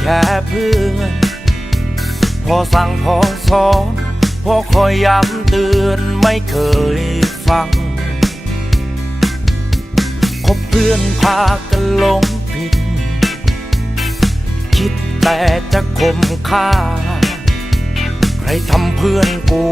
แค่เพื่อนพอสั่งพอสอนพอคอยย้ำเตือนไม่เคยฟัง คบเพื่อนพากันหลงผิด คิดแต่จะคมค่า ใครทำเพื่อนกู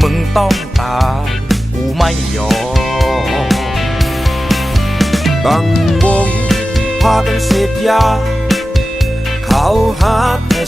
มึงต้องตายกูไม่ยอมตั้งวงพากันเสพยา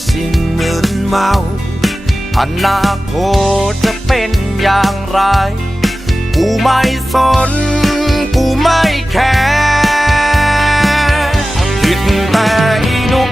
สิ่งมึนเมาอนาคตจะเป็นอย่างไร กูไม่สน กูไม่แคร์คิดแต่อีนุก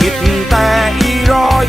คิดแต่อีรอย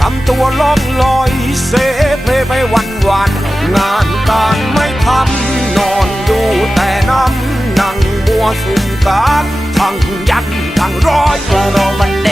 ทำตัวล่องลอย เสเพไปวันวัน งานการไม่ทำนอนดูแต่น้ำนั่งมัวสุ่มการทั้งยันทั้งร้อยเรามัน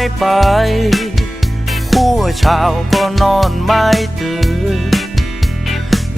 ก็ไม่ไป หัวเช้าก็นอนไม่ตื่น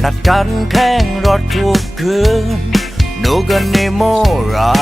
นัดกันแข่งรถทุกคืนดูกันในโมเรา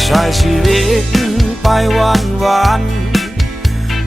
ใช้ชีวิตไปวันวัน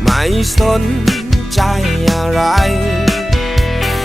ไม่สนใจอะไร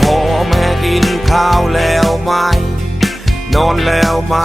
พ่อแม่กินข้าวแล้วไหม นอนแล้วไหม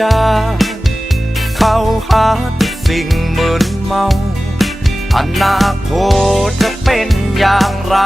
ยา เข้าหาแต่สิ่งเหมือนเมา อนาคตจะเป็นอย่างไร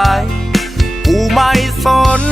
กูไม่สน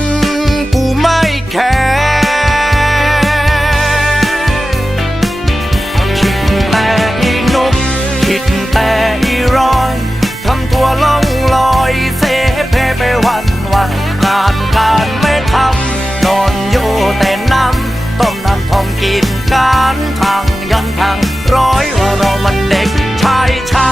กูไม่แคร์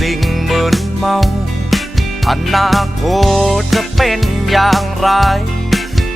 สิ่งเหมือนเมา อนาคตจะเป็นอย่างไร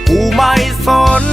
กูไม่สน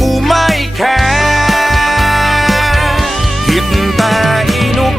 กูไม่แคร์คิดแต่อีนุก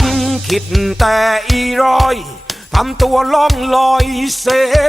คิดแต่อีรอยทำตัวล่องลอยเส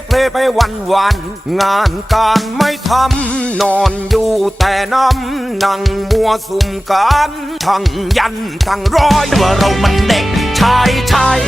เพลไปวันวัน งานการไม่ทำนอนอยู่แต่น้ำนั่งมัวสุ่มการทั้งยันทั้งร้อยว่าเรามันเด็กชายชาย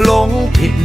หลงผิด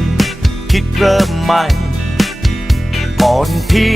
คิดเริ่มใหม่ ก่อนที่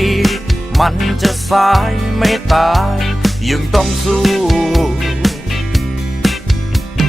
มันจะสายไม่ตาย ยังต้องสู้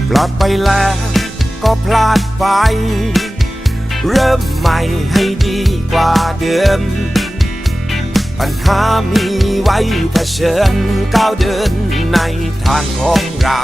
พลาดไปแล้วก็พลาดไป เริ่มใหม่ให้ดีกว่าเดิม ปัญหามีไว้เผชิญก้าวเดินในทางของเรา